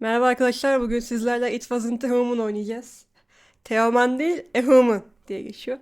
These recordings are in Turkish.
Merhaba arkadaşlar, bugün sizlerle It Wasn't a Human oynayacağız. Teoman değil, A Human diye geçiyor.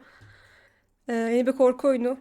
Ee, yeni bir korku oyunu.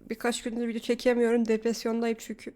Birkaç gündür video çekemiyorum, depresyondayım çünkü.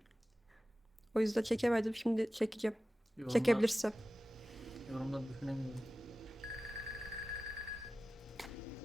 O yüzden çekemedim, şimdi çekeceğim. Yorumlar, Çekebilirsem. Yorumlar düşünemiyorum.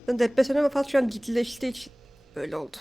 Ben depresyona fazla şu an ciddileştiği için böyle oldu.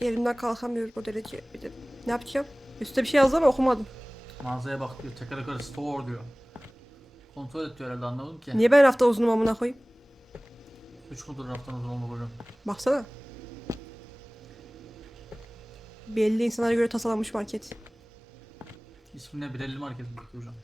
Yerimden kalkamıyorum o derece. Bir de ne yapacağım? Üstte bir şey yazdı ama okumadım. Mağazaya bak diyor. Tekrar yukarı store diyor. Kontrol et diyor herhalde anlamadım ki. Niye ben hafta uzunum amına koyayım? 3 mudur raftan uzun olmak hocam. Baksana. Belli insanlara göre tasarlanmış market. İsmine 150 market bakıyor hocam.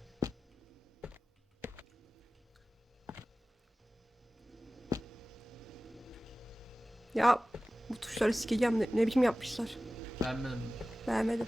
Ya bu tuşları sikeceğim ne, ne biçim yapmışlar. Beğenmedim. Beğenmedim.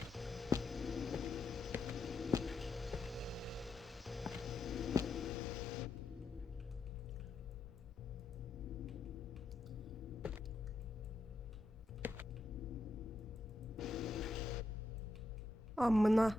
Amına.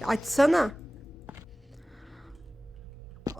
Ya açsana.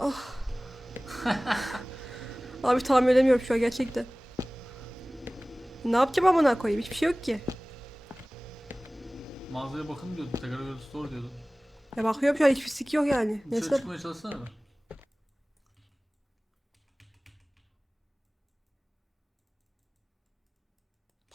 Oh. Abi tahmin edemiyorum şu an gerçekten. Ne yapacağım amına koyayım? Hiçbir şey yok ki. Mağazaya bakın diyordu. Tekrar yukarı store diyordu. Ya bakıyorum şu an hiçbir sik yok yani. Dışarı Neyse. çıkmaya çalışsana mı?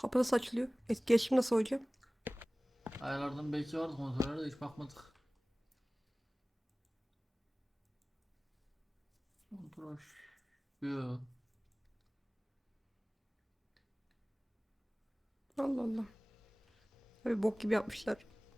Kapı nasıl açılıyor? Etkileşim nasıl hocam? Ayarlardan belki vardı kontrollerde hiç bakmadık. Kontrol. Yo. Allah Allah. Abi bok gibi yapmışlar.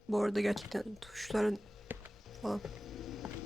Bu arada gerçekten tuşların falan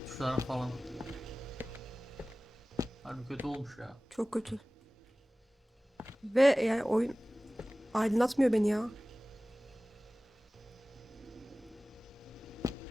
Tuşlara falan. Harbi kötü olmuş ya. çok kötü. Ve yani oyun aydınlatmıyor beni ya.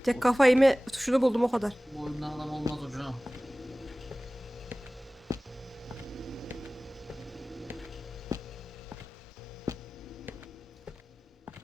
Tek kafa eğme tuşunu buldum o kadar. Bu oyundan adam olmaz hocam.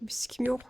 Bir sikim yok.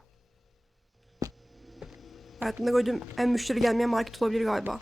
Hayatımda gördüğüm en müşteri gelmeyen market olabilir galiba.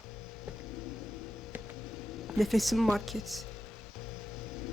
Nefesim market.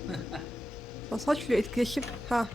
Nasıl açılıyor etkileşim? Ha.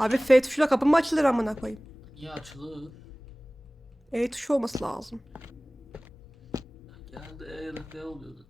Abi F tuşuyla kapı mı açılır amına koyayım? Niye açılır? E tuşu olması lazım. Genelde E ya da F oluyordu.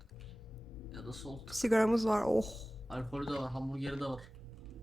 Ya da sol tık. Sigaramız var. Oh. Alkolü de var, hamburgeri de var.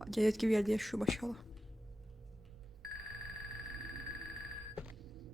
Cennet gibi yerde yaşıyor maşallah.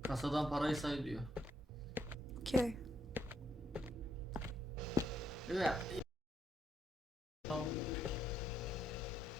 Kasadan parayı say diyor. Okey. Evet.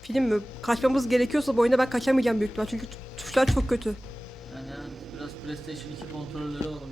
Film mi? Kaçmamız gerekiyorsa bu oyunda ben kaçamayacağım büyük ihtimal. Çünkü tuşlar çok kötü. Yani biraz PlayStation 2 kontrolleri alalım.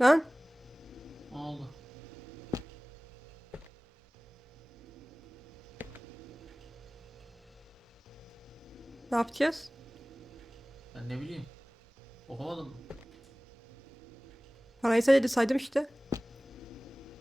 Lan? Ne oldu? Ne yapacağız? Ben ne bileyim. Okumadım. Parayı sadece saydım işte.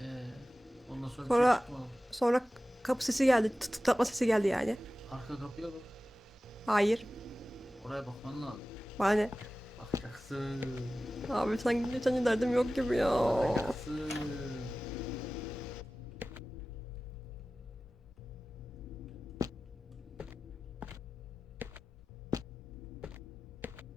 Ee, ondan sonra, Sonra- bir şey çıkmadı. Sonra kapı sesi geldi. Tık tıklatma sesi geldi yani. Arka kapıya bak. Hayır. Oraya bakman lazım. Bana ne? Bakacaksın. Abi sanki geçen derdim yok gibi ya. Bakacaksın.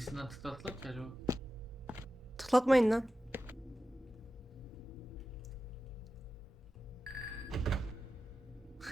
Hangisinden tıklattılar ki acaba? Tıklatmayın lan.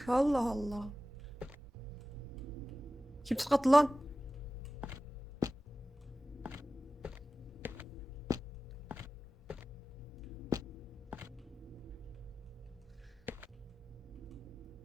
Allah Allah. Kim tıklattı lan?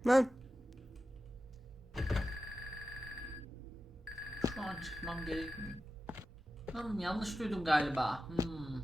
Lan. Şu an çıkmam gerekmiyor. Hmm, yanlış duydum galiba. Hmm.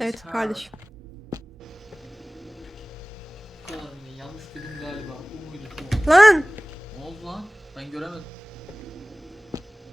Evet Misal. kardeşim. Yanlış duydum galiba. Bu muydu bu? Lan! Ne oldu lan? Ben göremedim.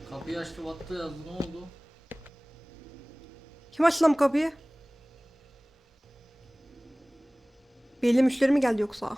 Kapıyı açtı battı yazdı ne oldu? Kim açtı lan bu kapıyı? Belli müşteri mi geldi yoksa?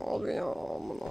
Abi ya amına.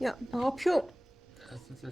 Ya ne yapıyor?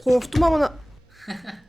Korktum amına.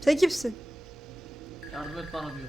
Sen kimsin? Yardım et bana diyor.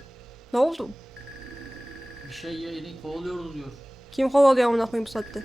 Ne oldu? Bir şey yayını kovalıyoruz diyor. Kim kovalıyor amına koyayım bu saatte?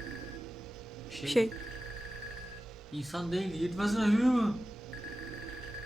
Bir şey. şey. İnsan değil yetmezine hür mü?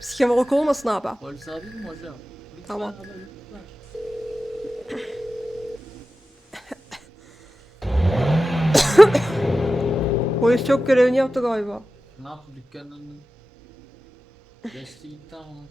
Skemalok olmasın abi. Polis abi mi hocam? Lütfen Tamam. lütfen. Polis çok görevini yaptı galiba. Ne yaptı dükkandan? Geçti gitti ama.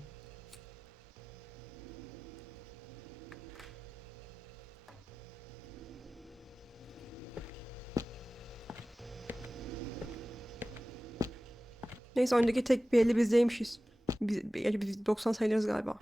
Neyse oyundaki tek belli bizdeymişiz. Biz, gerçi biz 90 sayılırız galiba.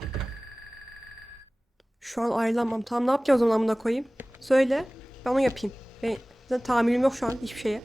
Şu an ayrılamam. Tamam ne yapacağım o zaman amına koyayım? Söyle. Ben onu yapayım. Ben, zaten tahammülüm yok şu an hiçbir şeye.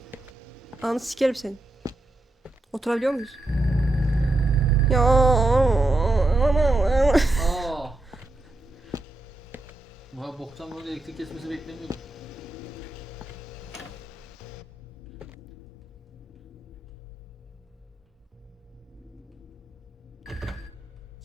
Anı sikerim seni. Oturabiliyor muyuz? Ya. Aa. Boktan böyle elektrik kesmesi beklemiyordum.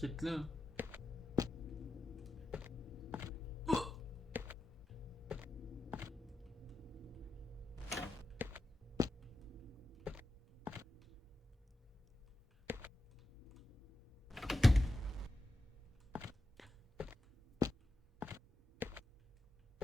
Kilitli mi?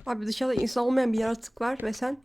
Abi dışarıda insan olmayan bir yaratık var ve sen...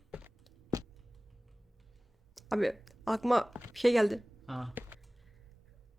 Abi aklıma bir şey geldi. Ha.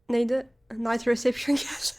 Neydi? Night Reception geldi.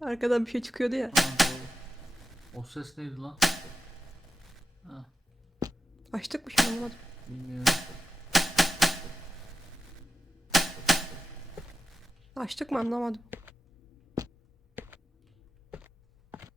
Arkadan bir şey çıkıyordu ya. Doğru. O ses neydi lan? Ha, Açtık mı şimdi anlamadım. bilmiyorum. Açtık mı anlamadım.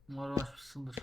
Umarım açmışsındır.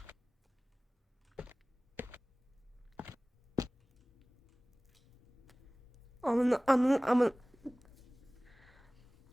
Anını anını amın.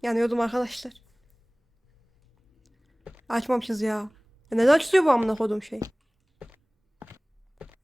Yanıyordum arkadaşlar. Açmamışız ya. ya neden açılıyor bu amına koduğum şey?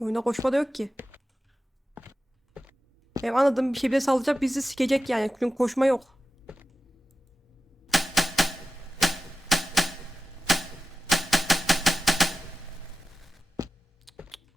Oyuna koşma da yok ki. Benim anladığım bir şey bile sallayacak bizi sikecek yani. Çünkü koşma yok.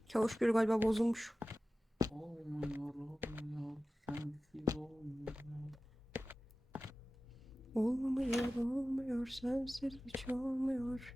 Çavuş bir galiba bozulmuş. Olmuyor, olmuyor, sensiz olmuyor. Olmuyor, olmuyor, sensiz hiç olmuyor.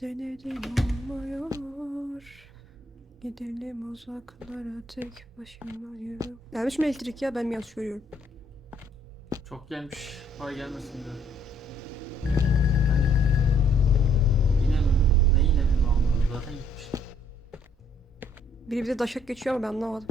Denedim olmuyor. Gidelim uzaklara tek başıma yürü. Gelmiş mi elektrik ya? Ben mi yanlış görüyorum? Çok gelmiş. Para gelmesin de. Hani yine mi? Ne yine mi anlamadım. Zaten gitmişti. Biri bize daşak geçiyor ama ben anlamadım.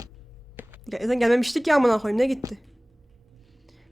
Ya zaten gelmemiştik ya amına koyayım ne gitti?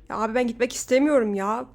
Ya abi ben gitmek istemiyorum ya.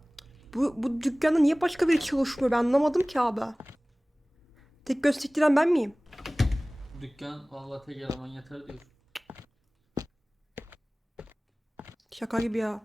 Bu, bu dükkanda niye başka biri çalışmıyor ben anlamadım ki abi. Tek göz siktiren ben miyim? Dükkan vallahi tek eleman yeter diyor. Şaka gibi ya.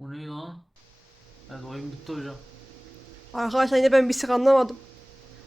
O ne lan? Evet oyun bitti hocam. Arkadaşlar yine ben bir sık anlamadım.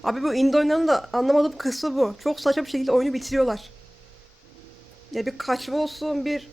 Abi bu indie oyunlarının da anlamadığım kısmı bu. Çok saçma bir şekilde oyunu bitiriyorlar. Ya bir kaçma olsun, bir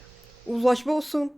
uzlaşma olsun.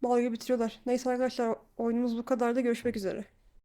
Mal gibi bitiriyorlar. Neyse arkadaşlar oyunumuz bu kadar da görüşmek üzere.